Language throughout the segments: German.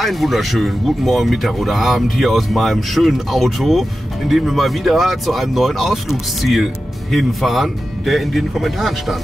Einen wunderschönen guten Morgen, Mittag oder Abend hier aus meinem schönen Auto, in dem wir mal wieder zu einem neuen Ausflugsziel hinfahren, der in den Kommentaren stand.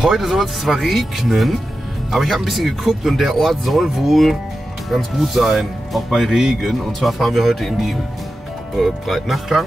Heute soll es zwar regnen, aber ich habe ein bisschen geguckt und der Ort soll wohl ganz gut sein, auch bei Regen. Und zwar fahren wir heute in die äh, Breitnachklang.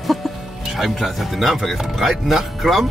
Scheibenklar, ich habe den Namen vergessen. Breitnachklam.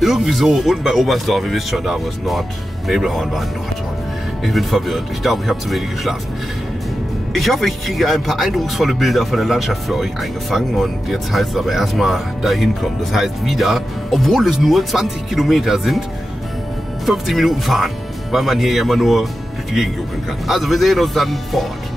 Irgendwie so, unten bei Oberstdorf, ihr wisst schon, da wo es Nord, Nebelhorn war, Nordhorn. Ich bin verwirrt. Ich glaube, ich habe zu wenig geschlafen. Ich hoffe, ich kriege ein paar eindrucksvolle Bilder von der Landschaft für euch eingefangen und jetzt heißt es aber erstmal dahin kommen. Das heißt wieder, obwohl es nur 20 Kilometer sind, 50 Minuten fahren, weil man hier ja immer nur durch die Gegend juckeln kann. Also wir sehen uns dann vor Ort.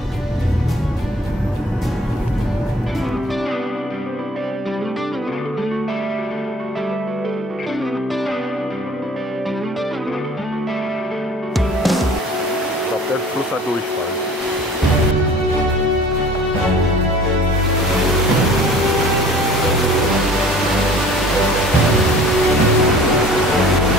Fluss hat Durchfall.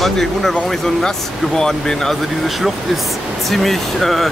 Falls ihr wundert, warum ich so nass geworden bin. Also diese Schlucht ist ziemlich äh,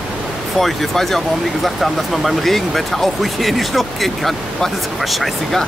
feucht. Jetzt weiß ich auch, warum die gesagt haben, dass man beim Regenwetter auch ruhig hier in die Schlucht gehen kann. Weil das ist aber scheißegal.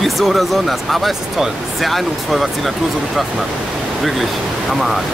Wie so oder so nass. Aber es ist toll. Es ist sehr eindrucksvoll, was die Natur so geschaffen hat. Wirklich hammerhart.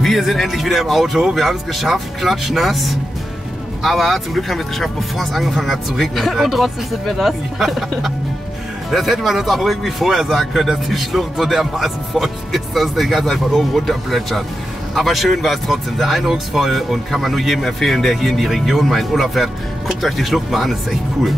Wir sind endlich wieder im Auto. Wir haben es geschafft, klatschnass. Aber zum Glück haben wir es geschafft, bevor es angefangen hat zu regnen. Und trotzdem sind wir das. Das hätte man uns auch irgendwie vorher sagen können, dass die Schlucht so dermaßen feucht ist, dass es nicht ganz einfach oben runter plätschert. Aber schön war es trotzdem, sehr eindrucksvoll und kann man nur jedem empfehlen, der hier in die Region mal in Urlaub fährt. Guckt euch die Schlucht mal an, das ist echt cool.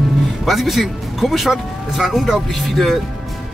Was ich ein bisschen komisch fand, es waren unglaublich viele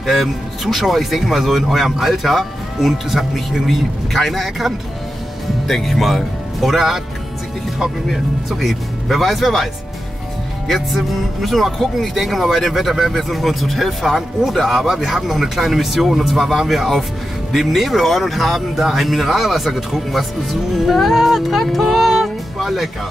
ähm, Zuschauer, ich denke mal so in eurem Alter und es hat mich irgendwie keiner erkannt, denke ich mal. Oder hat sich nicht getraut mit mir zu reden. Wer weiß, wer weiß. Jetzt ähm, müssen wir mal gucken. Ich denke mal, bei dem Wetter werden wir jetzt noch ins Hotel fahren. Oder aber wir haben noch eine kleine Mission. Und zwar waren wir auf dem Nebelhorn und haben da ein Mineralwasser getrunken, was super Ah, lecker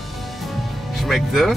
schmeckte.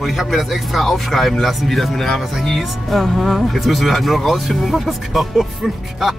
Und ich habe mir das extra aufschreiben lassen, wie das Mineralwasser hieß. Aha. Jetzt müssen wir halt nur noch rausfinden, wo man das kaufen kann.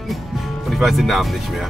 Und ich weiß den Namen nicht mehr.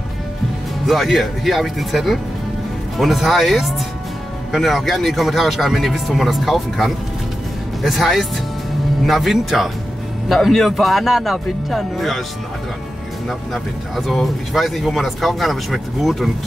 So, hier, hier habe ich den Zettel. Und es heißt, könnt ihr auch gerne in die Kommentare schreiben, wenn ihr wisst, wo man das kaufen kann. Es heißt Navinta. Na, Nirvana, na Winter, ne? Ja, ist nah dran. Na, Navinta. Also ich weiß nicht, wo man das kaufen kann, aber es schmeckt gut und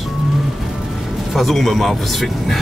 versuchen wir mal, ob wir es finden.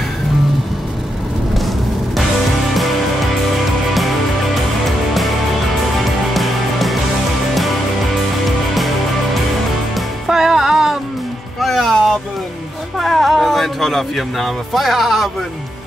Feierabend! Feierabend! Das ist ein Feierabend! toller Firmenname. Feierabend!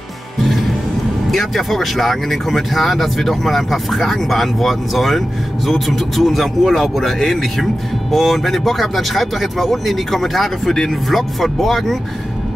Ihr habt ja vorgeschlagen in den Kommentaren, dass wir doch mal ein paar Fragen beantworten sollen, so zum, zu unserem Urlaub oder ähnlichem. Und wenn ihr Bock habt, dann schreibt doch jetzt mal unten in die Kommentare für den Vlog von morgen,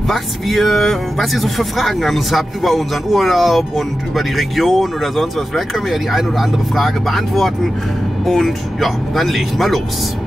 was wir, was ihr so für Fragen an uns habt über unseren Urlaub und über die Region oder sonst was. Vielleicht können wir ja die eine oder andere Frage beantworten. Und ja, dann legt mal los.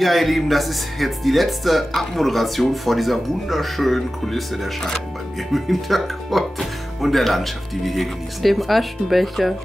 Ja, ihr Lieben, das ist jetzt die letzte Abmoderation vor dieser wunderschönen Kulisse der Scheiben bei mir im Hintergrund und der Landschaft, die wir hier genießen. Dem Aschenbecher.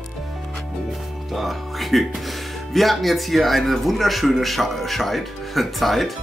Oh, da, okay. Wir hatten jetzt hier eine wunderschöne Scha Scheid Zeit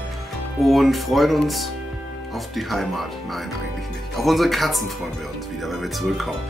und freuen uns auf die Heimat. Nein, eigentlich nicht. Auf unsere Katzen freuen wir uns wieder, wenn wir zurückkommen.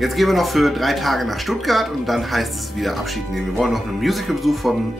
Jetzt gehen wir noch für drei Tage nach Stuttgart und dann heißt es wieder Abschied nehmen. Wir wollen noch einen Musicalbesuch von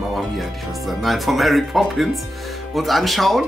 Mama Mia, hätte ich was gesagt. Nein, von Mary Poppins uns anschauen.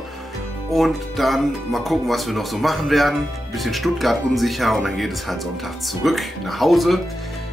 Und dann mal gucken, was wir noch so machen werden. Ein bisschen Stuttgart unsicher und dann geht es halt Sonntag zurück nach Hause.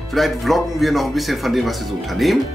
Vielleicht vloggen wir noch ein bisschen von dem, was wir so unternehmen.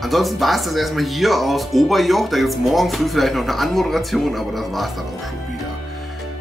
Ansonsten war es das erstmal hier aus Oberjoch. Da gibt es morgen früh vielleicht noch eine Anmoderation, aber das war es dann auch schon wieder.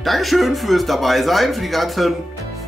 Dankeschön fürs dabei sein, für die ganzen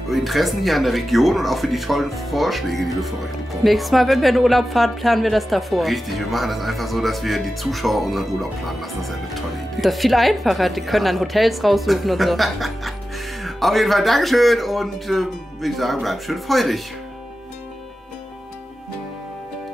Interessen hier an der Region und auch für die tollen Vorschläge, die wir für euch bekommen Nächstes. Mal, wenn wir in Urlaub fahren, planen wir das davor. Richtig, wir machen das einfach so, dass wir die Zuschauer unseren Urlaub planen lassen. Das ist eine tolle Idee. Das ist viel einfacher. Die können dann Hotels raussuchen und so. Auf jeden Fall Dankeschön und ähm, würde ich sagen, bleibt schön feurig.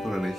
Oder nicht?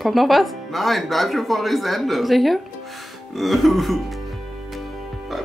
Kommt noch was? Nein, bleibt schön feuriges Ende. Sicher? bleibt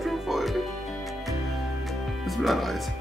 schön feurig. Ist wieder ein Eis.